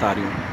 बता रही हूँ।